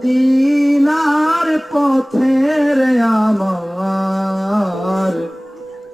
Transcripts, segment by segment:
মদিনার পথের আমার।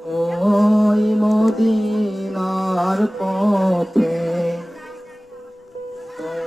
ওই মদিনার পথে।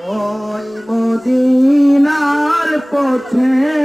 ওই মদিনার পথের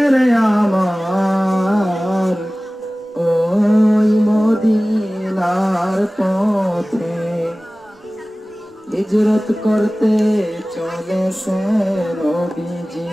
হিজরত করতে চলেছে নবীজি।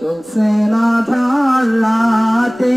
চলছে না ধারাতে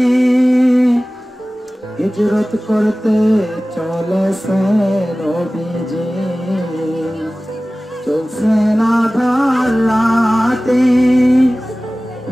হিজরত করতে চলেছে নবীজি। চলছে না ধারাতে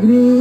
গৃহেতে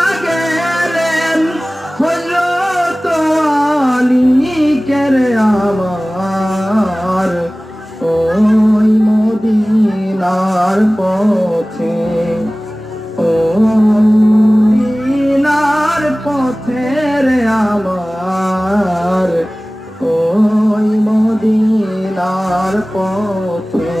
পথে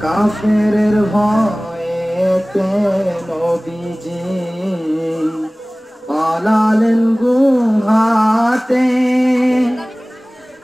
কাফের ভয়েতে নবীজি পালালেন গুহাতে।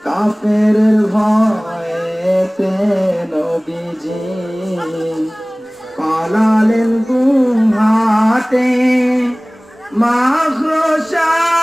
কাফের ভয়েতে নবীজি পালালেন গুহাতে। মাঘ্রসাতি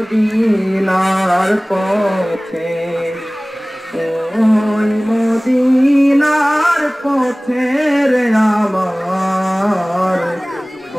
মদিনার পথে। ওই মদিনার পথের আমার।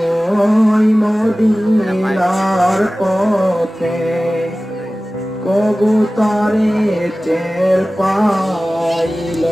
ওই মদিনার পথে কবুতরে টের পাইল।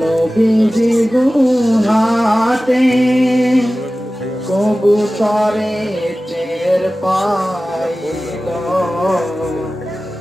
নবীজি গুহাতে কবুতরে টের পাইল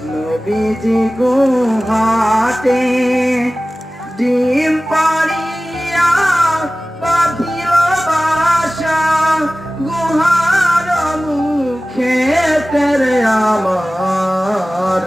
নবীজি গুহাতে ডিম পাড়িয়া বাঁধিল বাসা। গুহার মুখে তেরে আমার।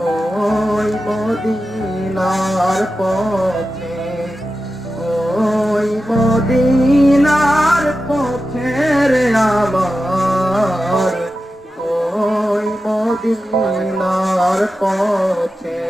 ওই মদিনার পথে, ওই মদিনার মদিনার পথে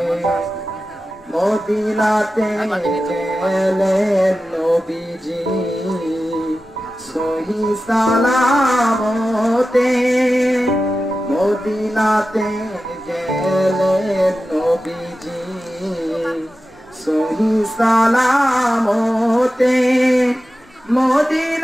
মদিনাতে গেলেন নবীজি। সহি সালামতে মদিনাতে গেলেন নবীজি। সহি সালামতে মদিনাবাসী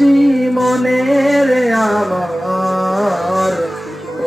খুশি মনের আমার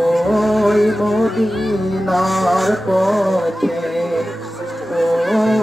ওই মদিনার পথে,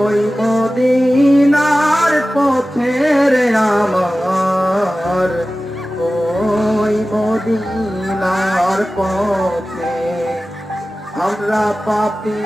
ওই মদিনার পথে রে আমার ওই মদিনার পথে আমরা পাপি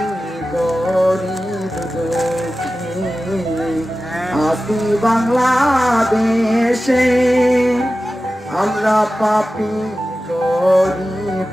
গরিব। আছি বাংলাদেশে আমরা পাপি গরিব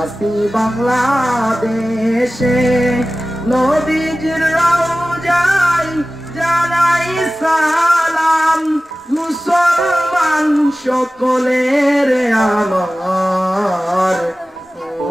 আছি বাংলাদেশে নদীজির রওজাই জানাই সালাম, মুসলমান সকলের আমার।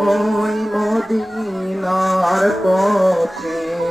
ওই মদিনার পথে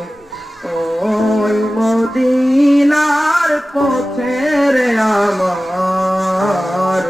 মদিনার পথে রে আমার।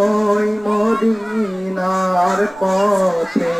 ওই মদিনার পথে।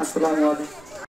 আসসালামু আলাইকুম।